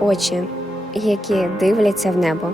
очі, які дивляться в небо,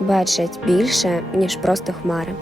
бачать більше, ніж просто хмари.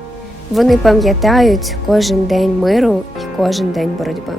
Вони пам'ятають кожен день миру і кожен день боротьби.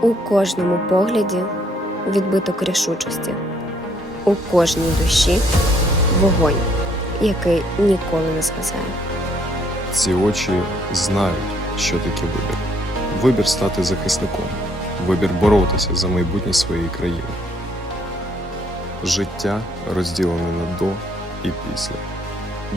У кожному погляді відбиток рішучості, у кожній душі вогонь, який ніколи не згасає. Ці очі знають, що таке вибір. Вибір стати захисником, вибір боротися за майбутнє своєї країни. Життя розділене на до і після.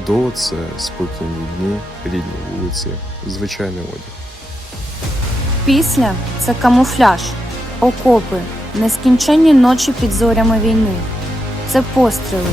До це спокійні дні, рідні вулиці, звичайний одяг. Після це камуфляж, окопи, нескінченні ночі під зорями війни. Це постріли,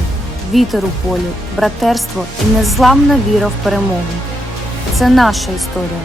вітер у полі, братерство і незламна віра в перемогу. Це наша історія.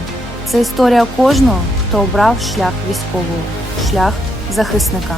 Це історія кожного, хто обрав шлях військового, шлях захисника.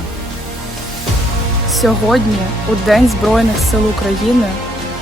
Сьогодні, у День Збройних сил України,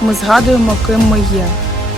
ми згадуємо, ким ми є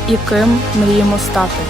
і ким мріємо стати.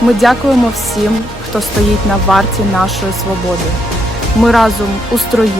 Ми дякуємо всім, хто стоїть на варті нашої свободи. Ми разом у строю,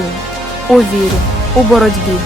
у вірі, у боротьбі.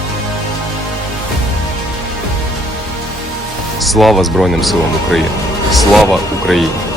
Слава Збройним силам України! Слава Україні!